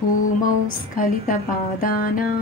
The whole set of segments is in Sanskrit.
भूमौ स्खलितपादानां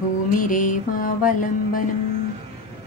भूमिरेवावलम्बनं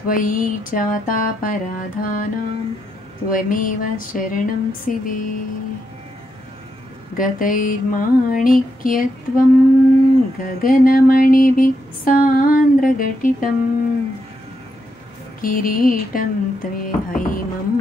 त्वयि जातापराधानां त्वमेव शरणं शिवे। गतैर्माणिक्यत्वं गगनमणिभिः सान्द्रघटितं किरीटं ते हैमं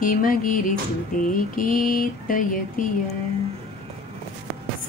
हिमगिरिसुते कीर्तयति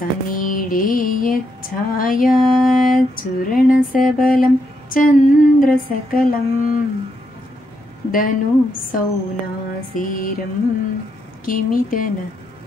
सनीडे यच्छाया चूरणसबलं चन्द्रसकलं धनुसौनासीरं किमितन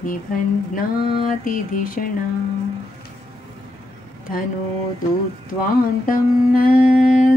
निबध्नातिधिषणा धनोदुत्वान्तं न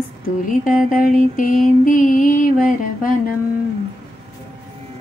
स्तुलितदलितेन्दीवरवनं।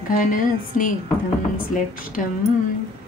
घनस्निग्धं श्लेष्ठं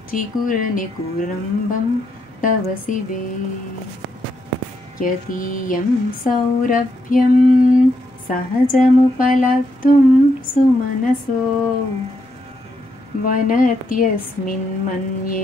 चिकुरनिकुरम्बं तव शिवे। यतीयं सौरभ्यं सहजमुपलब्धुं सुमनसो। वनत्यस्मिन् मन्ये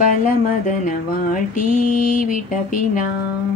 बलमदनवाटीविटपिनां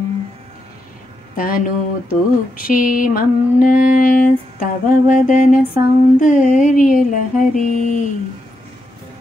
तनोतु क्षेमं नस्तव वदनसौन्दर्यलहरी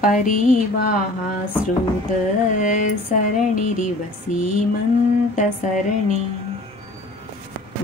परिवाहाश्रुतसरणिरिव सीमन्तसरणि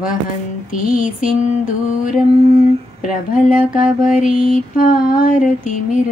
वहन्ती सिन्दूरं प्रबलकबरी भारतिमिर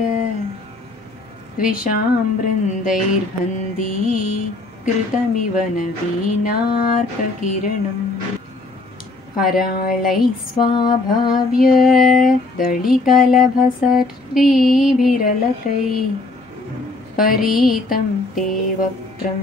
द्विषां वृन्दैर्भन्दी कृतमिव नवीनार्ककिरणम् कराळैः स्वाभाव्य दळिकलभसर्रीभिरलकै परीतं ते वक्त्रं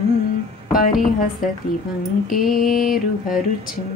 परिहसति वङ्केरुहरुचिं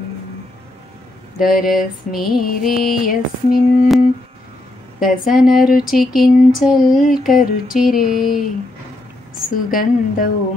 दरस्मेरे यस्मिन् दशनरुचिकिञ्चल्करुचिरे सुगन्धौ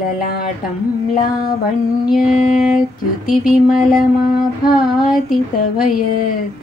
ललाटं लावण्यत्युतिविमलमाभाति तव यत्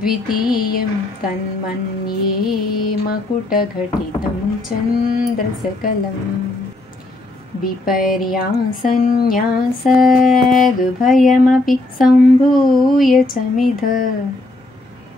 द्वितीयं तन्मन्ये मकुटघटितं चन्द्रसकलम् विपर्यासन्न्यासदुभयमपि सम्भूय च मिध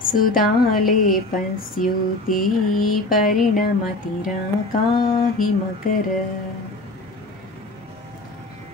सुदालेपस्यूति परिणमतिराकाहिमकर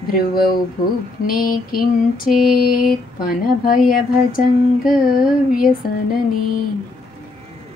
भ्रुवौ भुग्ने किञ्चेत्पनभयभजङ्गव्यसननि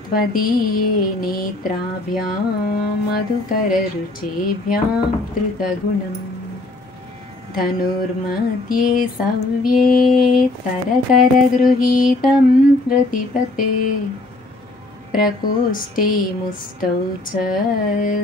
त्वदीये नेत्राभ्यां मधुकररुचेभ्यां धृतगुणम्। धनुर्मध्ये सव्ये तरकरगृहीतं प्रतिपते। प्रकोष्ठे मुष्टौ च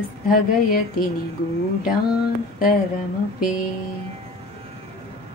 स्थगयति निगूढान्तरमपे।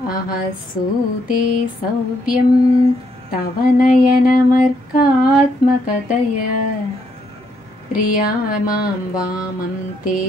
अहसूते सव्यं तव नयनमर्कात्मकतया। प्रिया मां वामं ते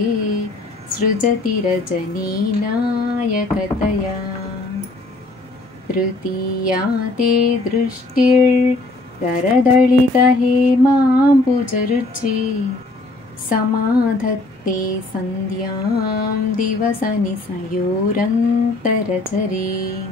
सृजति रजनीनायकतया। तृतीया ते दृष्टिर्दरदलितहेमाम्बुजरुचि समाधत्ते सन्ध्यां दिवसनिसयोरन्तरचरे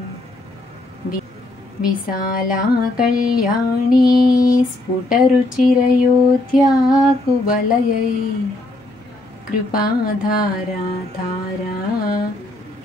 विशाला कल्याणी स्फुटरुचिरयोध्याकुवलयै कृपाधारा धारा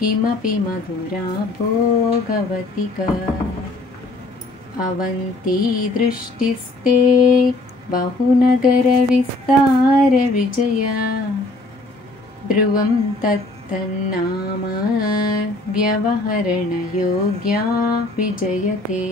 किमपि मधुरा भोगवतिक अवन्ती दृष्टिस्ते बहुनगरविस्तारविजया। ध्रुवं तत्तन्नाम व्यवहरणयोग्या विजयते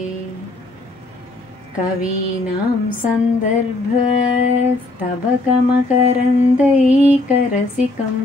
कवीनां सन्दर्भस्तबकमकरन्दैकरसिकं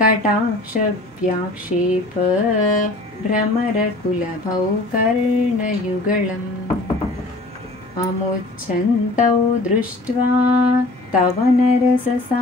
कटाक्षव्याक्षेप भ्रमरकुलभौ कर्णयुगळम् अमुच्छन्तौ दृष्ट्वा तव नरससास्वादतरलौ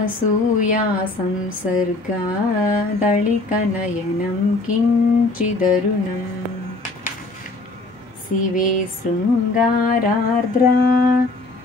असूयासंसर्गादलिकनयनं किञ्चिदरुणम्। शिवे शृङ्गारार्द्रा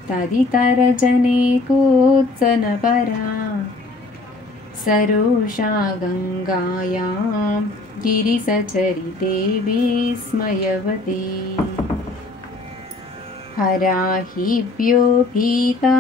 तदितरजनेकोत्सनपरा सरोषा गङ्गायां गिरिसचरिते विस्मयवती हराहिभ्यो भीता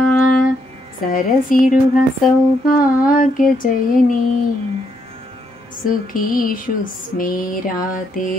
सौभाग्यजयनी सुखीषु स्मेराते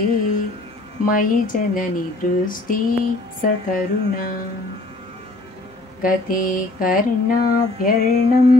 मयि जननि दृष्टि सकरुणा कथे कर्णाभ्यर्णं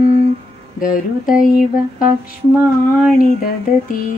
गरुतैव पक्ष्माणि ददति।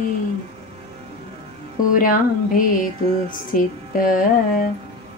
पुराम्भेतुश्चित्त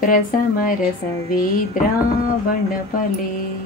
प्रसमरसवेद्रावणफले।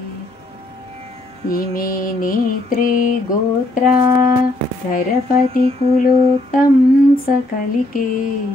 इमे नेत्रे गोत्रा धरपतिकुलोत्तं सकलिके।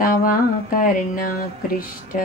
तवाकर्णाकृष्ट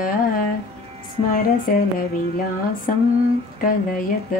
स्मरसलविलासं कलयत।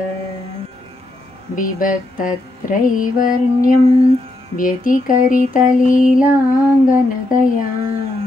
विभक्तत्रैवर्ण्यं व्यतिकरितलीलाङ्गनदया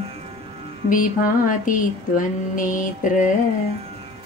विभाति त्वन्नेत्र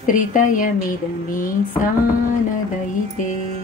त्रितयमिदमीसानदयिते।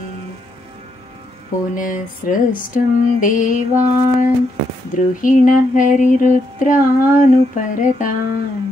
पुनः सृष्टुं देवान् द्रुहिणहरिरुद्रानुपरतान्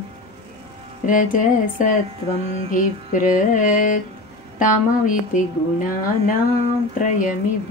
रजसत्वं बिभ्रत् तमविति गुणानां त्रयमिव।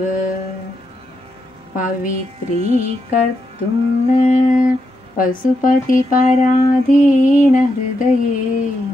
पवित्रीकर्तुं न पशुपतिपराधीनहृदये।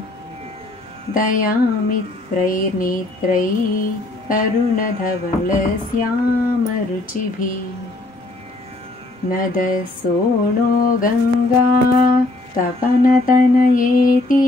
दयामित्रैर्नेत्रै तरुणधवलस्यामरुचिभिः नदसोणो गङ्गा तपनतनयेति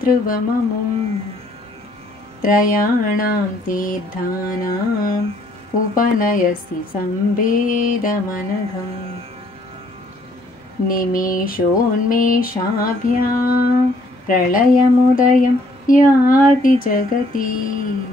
ध्रुवममुं। त्रयाणां तीर्थानाम् उपनयसि संवेदमनघम् निमेषोन्मेषाभ्यां प्रलयमुदयं याति जगति।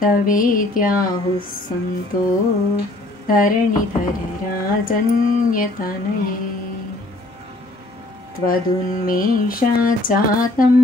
तवेत्याहुः सन्तो धरणिधरराजन्यतनये। त्वदुन्मेषा जातं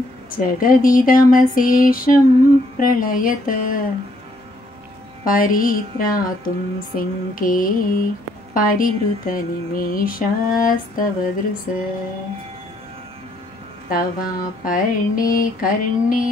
जगदिदमशेषं प्रलयत। परित्रातुं सिङ्के परिहृतनिमेषास्तव दृश तवापर्णे कर्णे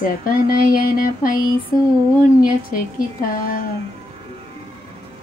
जपनयनपैशून्यचकिता।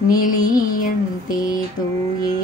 निलीयन्ते तु ये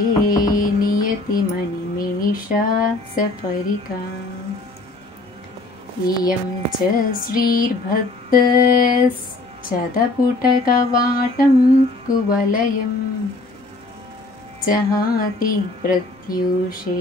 नियतिमनिमेषा सपरिका इयं च श्रीर्भक्तश्चतपुटकवाटं कुवलयं जहाति प्रत्यूषे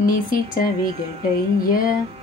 निशि च विघटय्य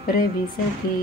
प्रविशते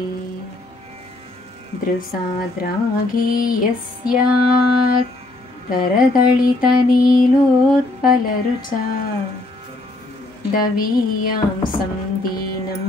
दृशाद्राघी यस्यात् तरदलितनीलोत्पलरुचा दवीयां सन्दीनं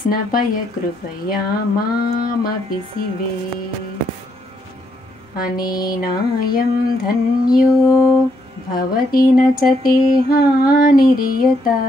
स्नपय कृपया मामपि शिवे अनेनायं धन्यो भवति न च ते हानिर्यता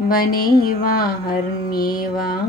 वने वा हर्म्ये वा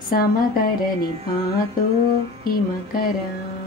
समकरनिपातो हिमकरा।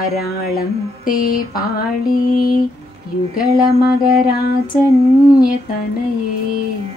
अराळं ते पाळी युगलमगराजन्यतनये।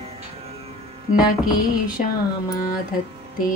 न केषामाधत्ते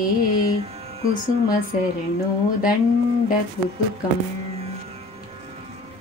कुसुमसरणो दण्डकुतुकम्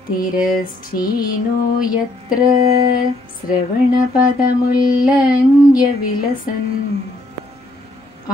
तिरश्चीनो यत्र श्रवणपदमुल्लङ्घ्य विलसन्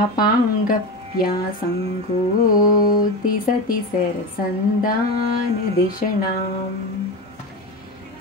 अपाङ्गप्यासङ्गो दिशति सरसन्दानधिषणाम्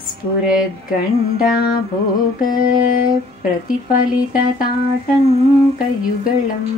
स्फुरद्गण्डाभोगप्रतिफलितताटङ्कयुगळम्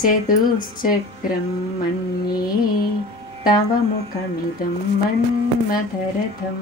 चतुश्चक्रं मन्ये तव मुखमिदं मन्मथरथम्।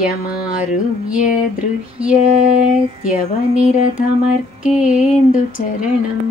यमारुह्य दृह्यत्यवनिरथमर्केन्दुचरणं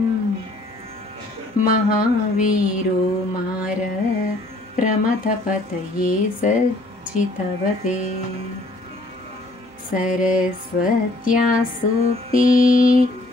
महावीरो मार प्रमथपतये सज्जनसुतम् चितवते सरस्वत्या सूक्ति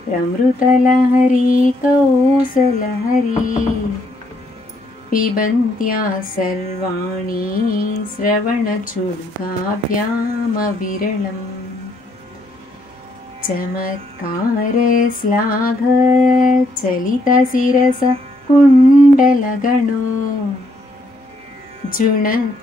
प्रमृतलहरी कौसलहरी पिबन्त्या सर्वाणि श्रवणचुडुकाभ्यामविरलम् चमत्कारश्लाघ चलितशिरस कुण्डलगणो जुणतारैस्तारै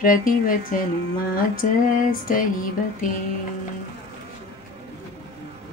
प्रतिवचनमाचष्टैव ते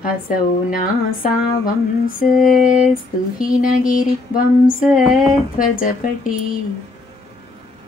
असौ नासावंसस्तुहिनगिरिवंसध्वजपटी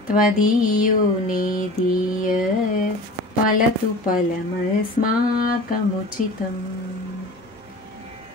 त्वदीयो नेदीय फलतु फलमस्माकमुचितम्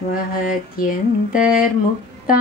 वहत्यन्तर्मुक्ता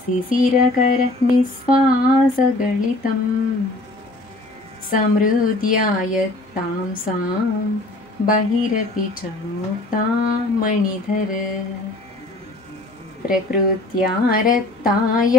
शिशिरकरनिःश्वासगलितं समृद्ध्यायत्तां सां बहिरपि च मुक्ता मणिधर प्रकृत्यारत्ताय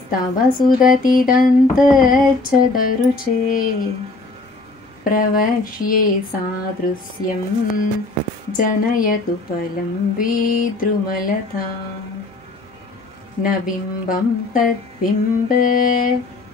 स्तव सुदतिदन्तच्छदरुचे प्रवक्ष्ये सादृश्यं जनयतु फलं विद्रुमलता न बिम्बं तद्बिम्ब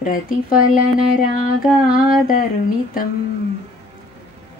प्रतिफलनरागादरुणितं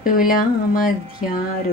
तुलामध्यारोढुं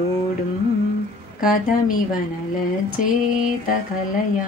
कथमिव न लज्जेतकलया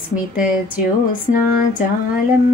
स्मितज्योत्स्नाजालं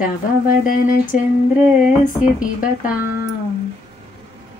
तव वदनचन्द्रस्य पिबतां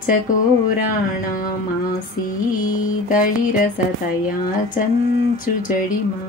चकोराणामासीदलिरसतया चञ्चुजडिमा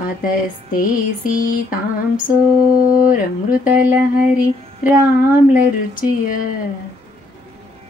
अतस्ते सीतां सोरमृतलहरि राम्लरुचिय।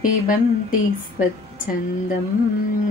पिबन्ति स्वच्छन्दं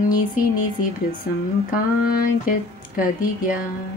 निसि निसि भृशं काञ्चत्कदिया।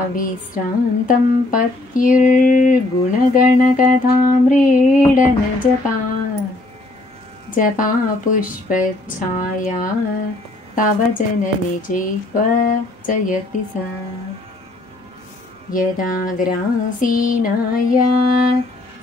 अविश्रान्तं पत्युर्गुणगणकथाम्रेडन जपा। जपा पुष्पच्छाया तव जननि सा। यदा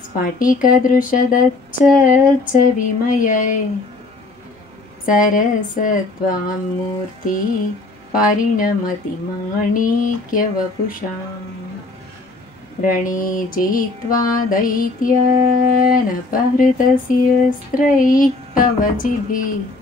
स्फटिकदृशदच्च विमये सरसत्वां मूर्ति परिणमति माणिक्यवपुषा रणे जित्वा दैत्यनपहृतशिरस्त्रैः कवचिभिः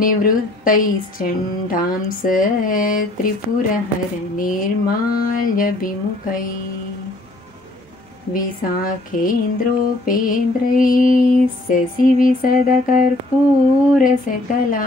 निवृत्तैश्चण्डां स त्रिपुरहरनिर्माल्यविमुखैः विशाखेन्द्रोपेन्द्रैः शशिविशदकर्पूरसकला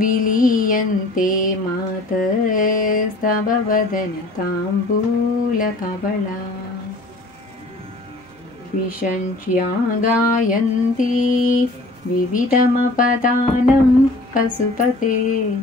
विलीयन्ते मातस्तव वदनताम्बूलकबला विशञ्च्या गायन्ती विविधमपदानं कसुपते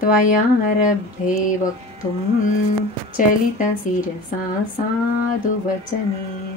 त्वयारब्धे वक्तुं चलितशिरसा साधुवचने।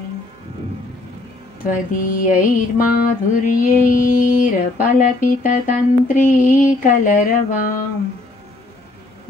त्वदीयैर्माधुर्यैरपलपिततन्त्रीकलरवां।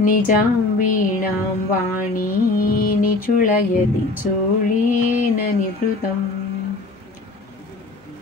निजां वीणां वाणी निचुळयति चोळेन निवृतम्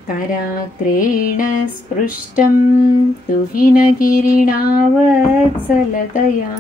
कराग्रेण स्पृष्टं तुहिनगिरिणावत्सलतया।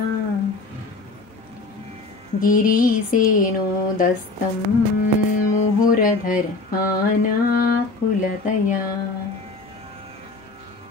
गिरिसेनोदस्तं मुहुरधरहानाकुलतया।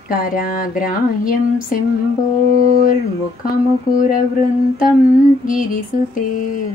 कराग्राह्यं सिम्बोर्मुखमुकुरवृन्तं गिरिसुते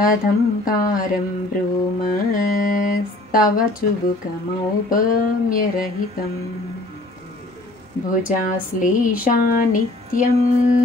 कथं कारं ब्रूमस्तव चुबुकमौपम्यरहितम् भुजाश्लेषा नित्यं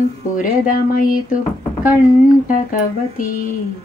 पुरदमयितु कण्ठकवती।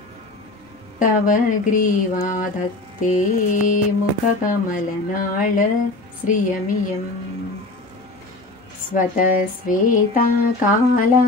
तव ग्रीवाधत्ते मुखकमलनाळश्रियमियम् स्वतस्वेता काला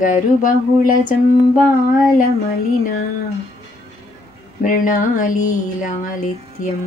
गरुबहुलजम्बालमलिना मृणालीलालित्यं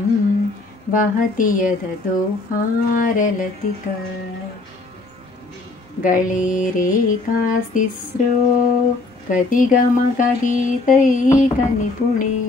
वहति यददोहारलतिका गळेरेकास्तिस्रो कतिगमकगीतैकनिपुणे।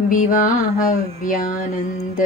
विवाहव्यानन्द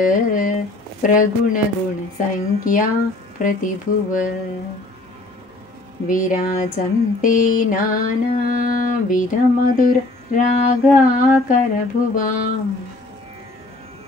प्रगुणगुणसङ्ख्या प्रतिभुव विराजन्ते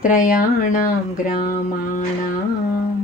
त्रयाणां ग्रामाणां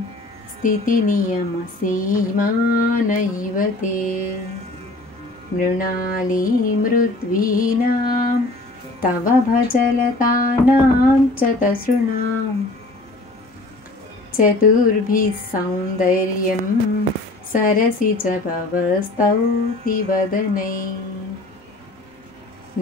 स्थितिनियमसीमानैव ते। मृणालीमृद्वीनां तव भजलतानां च तसृणाम् चतुर्भिः सौन्दर्यं सरसि च भवस्तौति वदनै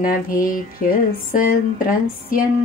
नभेभ्यः सन्त्रस्यन्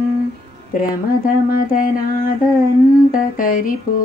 प्रमदमदनादन्तकरिपो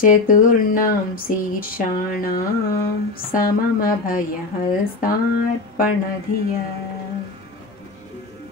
चतुर्णां शीर्षाणां सममभयहस्तार्पणधिया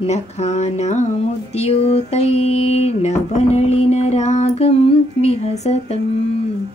नखानामुद्यूतैर्नवनलिनरागं विहसतम्।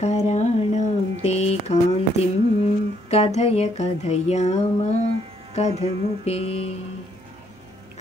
कराणां ते कान्तिं कथय कथयाम कथमुपे।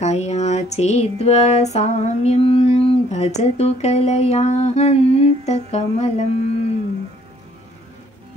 कया चेद्वसाम्यं भजतु कलयाहन्तकमलम्।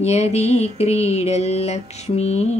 यदि क्रीडल्लक्ष्मी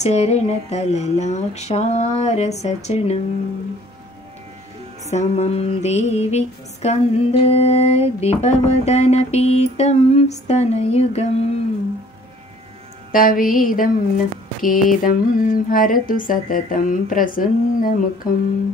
चरणतललाक्षारसचनं। समं देवि स्कन्ददिपवदनपीतं स्तनयुगम्। तवेदं नः केदं हरतु सततं प्रसन्नमुखं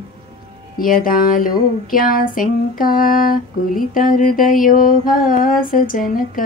यदालोक्याशङ्काकुलितहृदयो हासजनक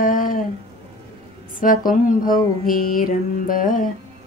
स्वकुम्भौ हेरम्ब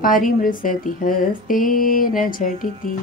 परिमृशति हस्तेन झटिति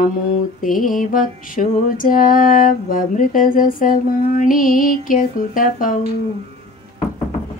अमूते वक्षोजवमृतसमाणिक्यकुतपौ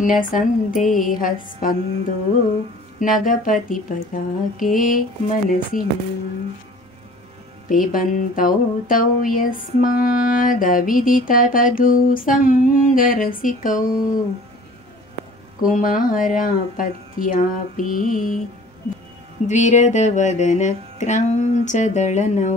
न सन्देहस्पन्दो नगपतिपदाके मनसि न पिबन्तौ तौ यस्मादविदितवधूसङ्गरसिकौ कुमारापत्यापि द्विरदवदनक्रं च दळनौ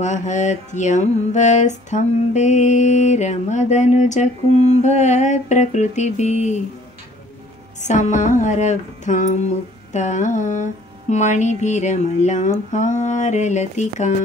वहत्यम्बस्तम्भेरमदनुजकुम्भप्रकृतिभिः समारब्धां मुक्ता मणिभिरमलां हारलतिकां।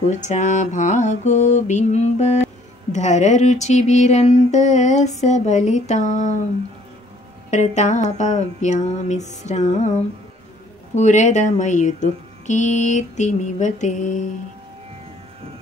कुचाभागो बिम्बधररुचिभिरन्तसबलितां प्रतापव्यामिश्रां पुरदमयुतुः कीर्तिमिव ते।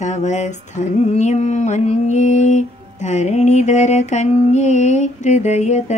तव स्थन्यं मन्ये धरणिधरकन्ये हृदयत।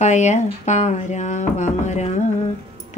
पयपारावारा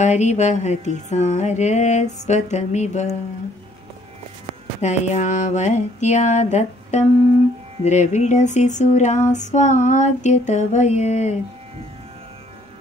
परिवहति सारस्वतमिव दयावत्या दत्तं द्रविडसि सुरास्वाद्य तव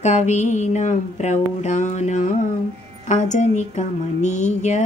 कवीनां प्रौढानाम् अजनिकमनीय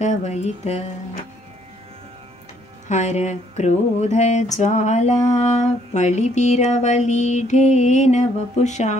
कवयित। हर क्रोधज्वाला पळिभिरवलीढेन वपुषा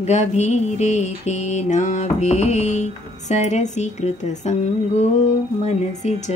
गभीरे तेनाभे सरसि कृतसङ्गो मनसि च।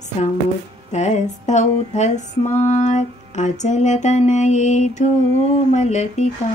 समुत्तस्थौ अचलतनये धूमलतिका।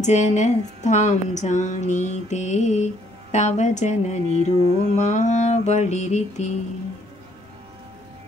जनस्थां जानीते तव जननिरोमावळिरिति।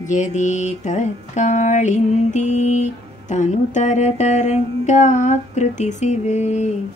यदि तत्काळिन्दी तनुतरतरङ्गाकृतिशिवे।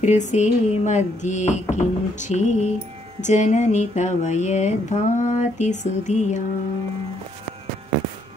कृषे मध्ये किञ्चि जननि तव यद्भाति सुधिया।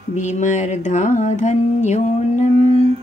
विमर्धाधन्योन्नम्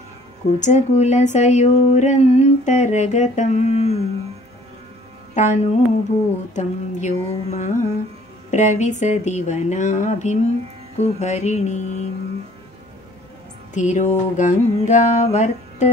कुचकुलसयोरन्तर्गतं तनुभूतं व्योमा प्रविशदि वनाभिं कुहरिणीं गङ्गावर्त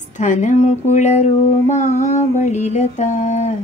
स्तनमुकुलरोमावळिलता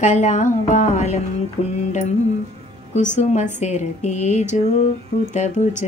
कलावालं कुण्डं कुसुमशिरतेजो हुतभुज।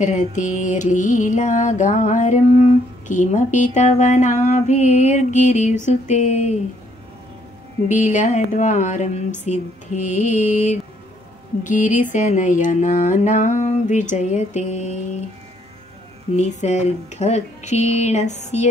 रतेर्लीलागारं किमपि तव नाभिर्गिरिसुते। बिलद्वारं सिद्धे गिरिशनयनानां विजयते। निसर्गक्षीणस्य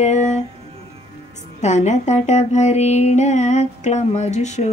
स्तनतटभरेण क्लमजुषो।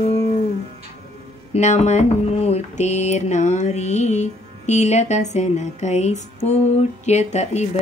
नमन्मूर्तेर्नारी तिलकसनकैस्फुट्यत इव।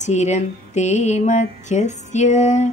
चिरं ते मध्यस्य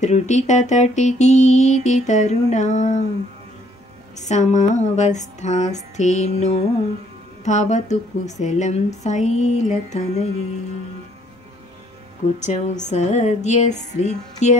त्रुटिततटिनीतितरुणा समावस्थास्थेनो भवतु कुशलं शैलतनये। कुचौ सद्यस्विद्य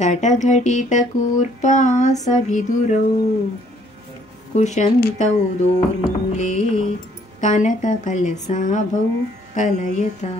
तटघटितकूर्पासभिदुरौ कुशन्तौ दोर्मूले कनककलसाभौ कलयता।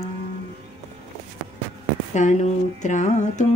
तनुत्रातुं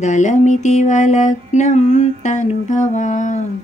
बङ्गदलमिति वलग्नं तनुभवा।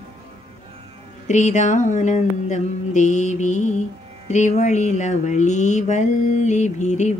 त्रिदानन्दं देवी त्रिवळिलवळीवल्लिभिरिव।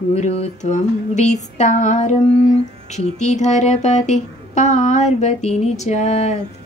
कुरु त्वं विस्तारं क्षितिधरपतिः पार्वतीनिजात्।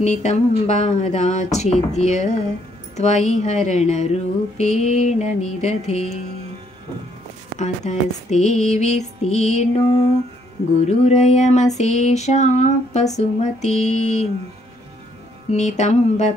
नितम्बादाच्छिद्य त्वयि हरणरूपेण निदधे अतस्ते विस्तीर्णो गुरुरयमशेषा पशुमती नितम्बप्राग्भार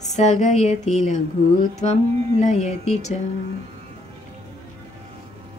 सगयति लघुत्वं नयति च।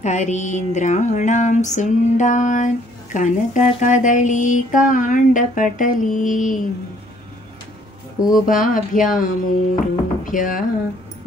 करीन्द्राणां सुण्डान् कनककदलीकाण्डपटली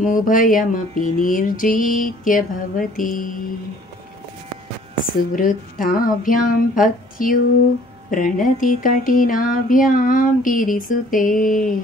उभाभ्यामूरुभ्यामुभयमपि निर्जीत्य भवति। सुवृत्ताभ्यां पत्यु प्रणतिकठिनाभ्यां गिरिसुते।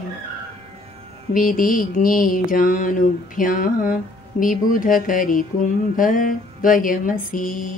विधिज्ञे जानुभ्यां विबुधकरिकुम्भद्वयमसि।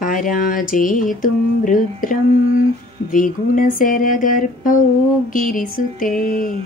पराजेतुं रुद्रं द्विगुणशरगर्भौ गिरिसुते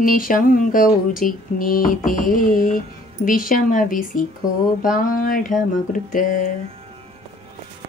निशङ्गौ जिज्ञेते विषमविशिखो बाढमकृत।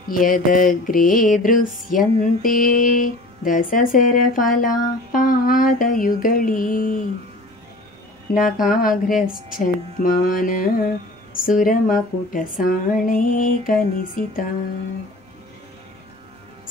यदग्रे दृश्यन्ते दशशरफला पादयुगळी नखाघ्रश्चद्मान सुरमकुटसाणैकनिशिता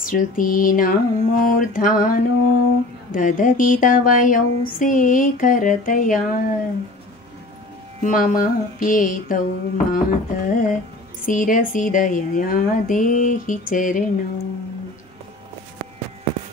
श्रुतीनां मूर्धानो ददति तवयौ शेखरतया। ममाप्येतौ मात शिरसि दयया देहि चरणौ।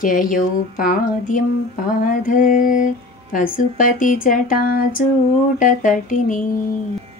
ययौ पाद्यं पाद पशुपतिजटाजूटतटिनी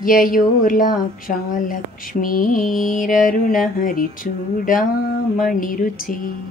ययोर्लाक्षालक्ष्मीररुणहरिचूडामणिरुचि।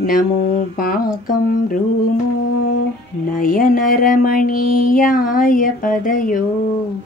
नमो पाकं रूमो नयनरमणीयाय पदयो।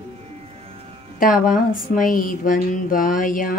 तवास्मै द्वन्द्वाया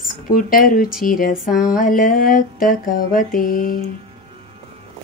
स्फुटरुचिरसालक्तकवते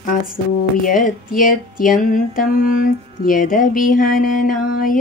असूयत्यत्यन्तं यदभिहननाय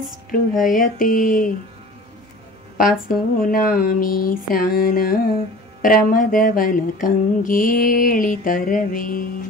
स्पृहयते। पशूनामीशान प्रमदवनकङ्गेळितरवे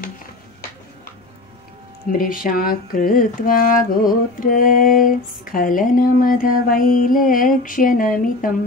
मृषा कृत्वा गोत्रस्खलनमधवैलक्ष्यनमितं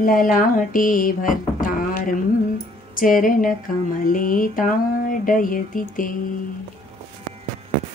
ललाटे भर्तारं चरणकमले ताडयति ते।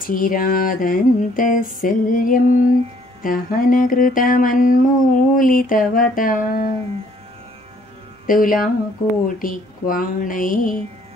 चिरादन्तशल्यं दहनकृतमन्मूलितवता तुलाकोटिक्वाणै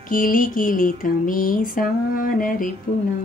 किलिकिलितमीसानरिपुणा।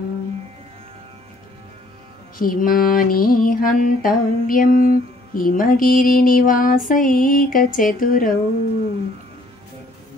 हिमानि हन्तव्यं हिमगिरिनिवासैकचतुरौ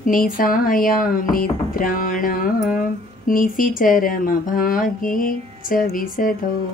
निसायां निद्राणां निशिचरमभागे च विसदौ।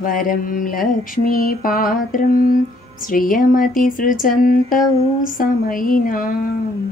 वरं लक्ष्मीपात्रं श्रियमतिसृजन्तौ समयिनाम्।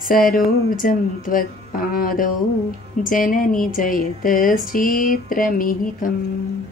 सरोजं त्वत्पादौ जननि जयत श्चित्रमिहिकम्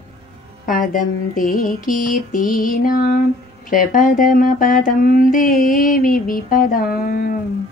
पदं ते कीर्तीनां प्रपदमपदं देवि विपदाम्।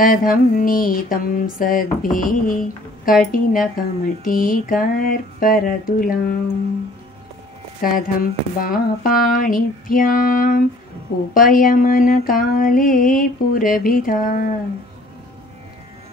कथं नीतं सद्भिः कठिनकमटीकर्परतुलाम्। कथं वा पाणिभ्याम् उपयमनकाले पुरभिधा।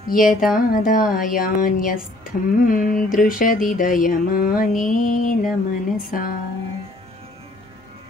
यदा दायान्यस्थं दृशदिदयमानेन मनसा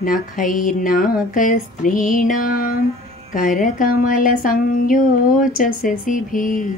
नखैर्नाकस्त्रीणां करकमलसंयोचससिभिः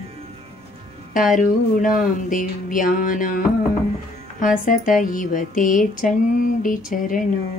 तरूणां दिव्यानां हसत इव ते चण्डिचरणौ।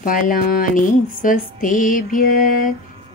फलानि स्वस्थेभ्य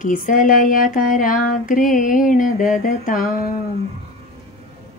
किसलयकराग्रेण ददताम्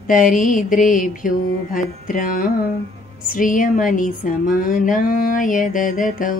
दरिद्रेभ्यो भद्रां श्रियमणिसमानाय ददतौ।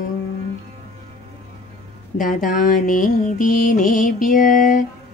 ददाने दीनेभ्य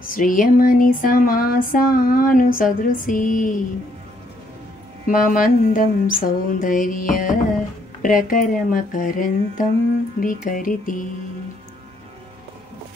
श्रियमणिसमासानुसदृशी ममन्दं सौन्दर्य प्रकरमकरन्तं विकरिति।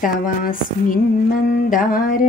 तवास्मिन् मन्दार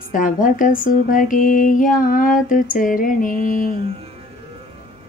सभगसुभगे यातु चरणे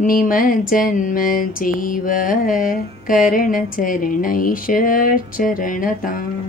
निमजन्मजीव करणचरणैषचरणताम्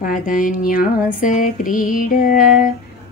पदन्यासक्रीड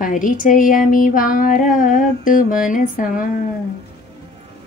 परिचयमिवारब्धुमनसा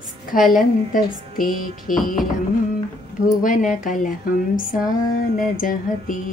स्खलन्तस्ते खेलं भुवनकलहंसा न जहति।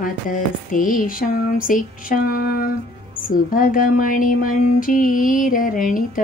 अतस्तेषां शिक्षा सुभगमणिमञ्जीररणित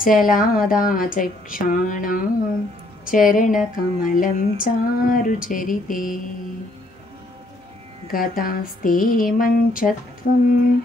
चलादाचक्षाणां चरणकमलं चारुचरिते। गतास्ते मञ्चत्वं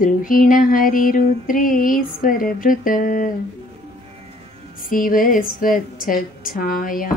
द्रुहिणहरिरुद्रेश्वरभृत शिवस्वच्छाया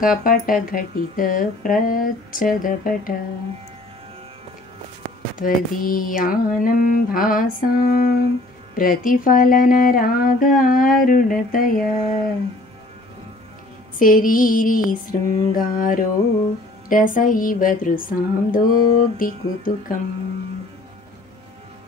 कपटघटितप्रच्छदपट त्वदीयानं भासां प्रतिफलनरागारुणतया। शरीरीशृङ्गारो रस इव दृशां दोग्धिकुतुकम्।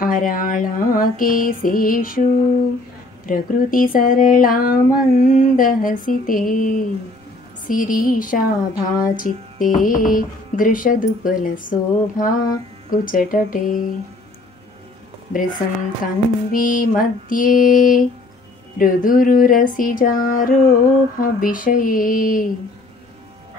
अराळाकेशेषु प्रकृतिसरला मन्दहसिते शिरीषाभाचित्ते दृशदुपलशोभा कुचटटे। वृसन्तन्वी मध्ये मृदुरुरसिजारोहविषये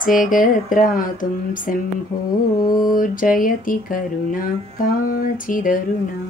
जगत्रातुं शम्भोर्जयति करुणा काचिदरुणा।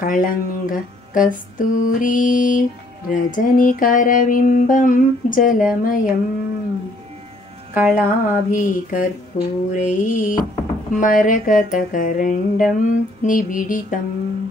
कळङ्गः कस्तूरी रजनिकरबिम्बं जलमयम्। कलाभिकर्पूरै मरकतकरण्डं निबिडितम्।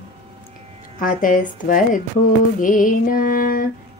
अतस्त्वद्भोगेन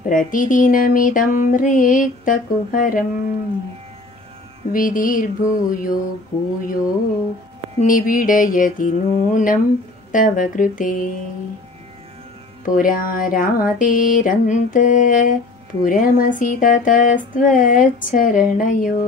प्रतिदिनमिदं रेक्तकुहरम्। विधिर्भूयो भूयो निबिडयति नूनं तव कृते। पुरारातेरन्त पुरमसि ततस्त्वच्छरणयो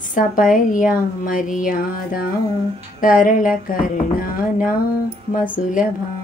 सपर्या मर्यादा तरलकर्णानामसुलभा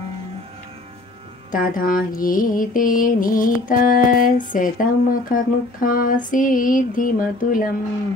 तथा ये ते नीतशतमुखमुखासिद्धिमतुलम्।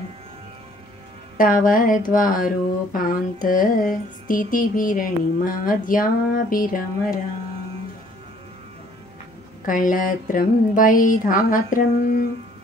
तव द्वारोपान्तस्थितिभिरणिमाद्याभिरमरा कळत्रं वैधात्रं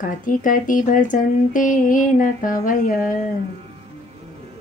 कति कति भजन्ते न कवय।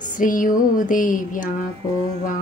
श्रियो देव्या को वा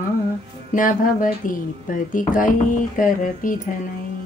न भवति पतिकैकरपि धनै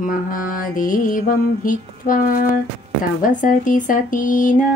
महादेवं हित्वा तव सति सतीना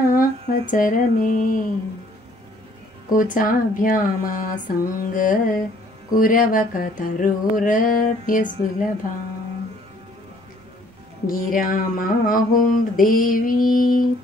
अचरमे कुचाभ्यामासङ्ग कुरवकतरोरप्यसुलभा गिरामाहुं देवी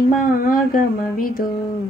मागमविदो।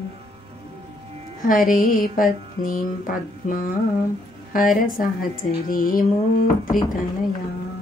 हरे पत्नीं पद्मां हरसहचरी मूर्त्रितनया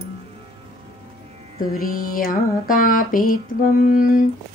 तुरीया कापि त्वं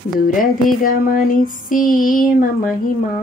दुरधिगमनिसीममहिमा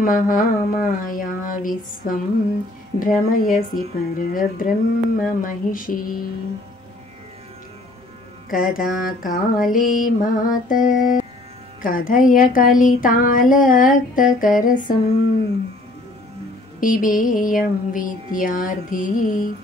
महामाया विश्वं भ्रमयसि परब्रह्ममहिषी। कदा काले मात कथय कलितालक्तकरसं। पिबेयं विद्यार्थी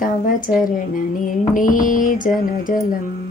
तव चरणनिर्णेजनजलम्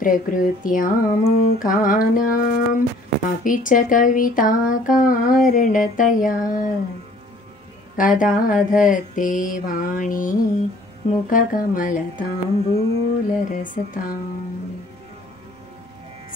प्रकृत्यामुखानाम् अपि च कविताकारणतया कदा धत्ते वाणी मुखकमलताम्बूलरसताम्।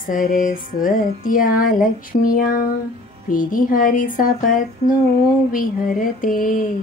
सरस्वत्या लक्ष्म्या विधिहरिसपत्नो विहरते।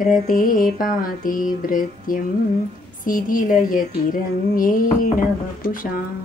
रते पातिवृत्यं शिथिलयति रम्येण वपुषा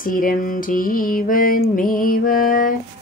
चिरञ्जीवन्मेव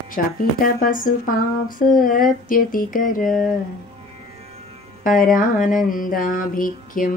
क्षपितपशुपाप्सत्यतिकर परानन्दाभिक्यं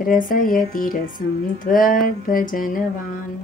रसयति रसं त्वद्भजनवान्।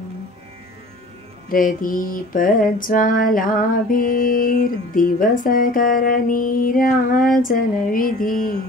प्रदीपज्वालाभिर्दिवसकरनीराजनविधि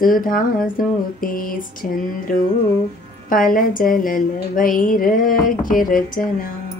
सुधासुतेश्चन्द्रो फलजललवैरग्यरचना।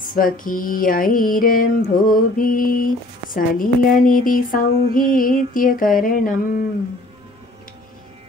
स्वकीयैरम्भोभिः सलिलनिधिसौहित्यकरणम्।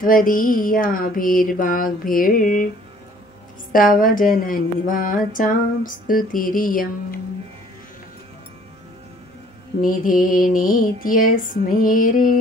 त्वदीयाभिर्वाग्भिर्स्तव जननि वाचां स्तुतिरियम् निधे नीत्यस्मेरे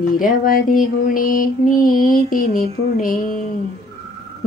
निरवधिगुणे नीतिनिपुणे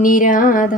निराधारज्ञाने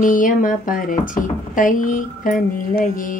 नियमपरचित्तैकनिलये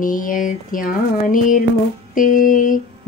नियत्यानिर्मुक्ते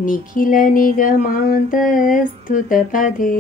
निखिलनिगमान्तस्तुतपदे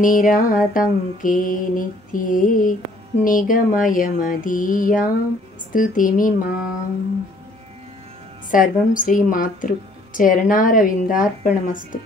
निरातङ्के नित्ये నిగమయమదీయాం స్థుతిమిమాం సర్వం శ్రీమాతృ చరణారవిందార్పణమస్తు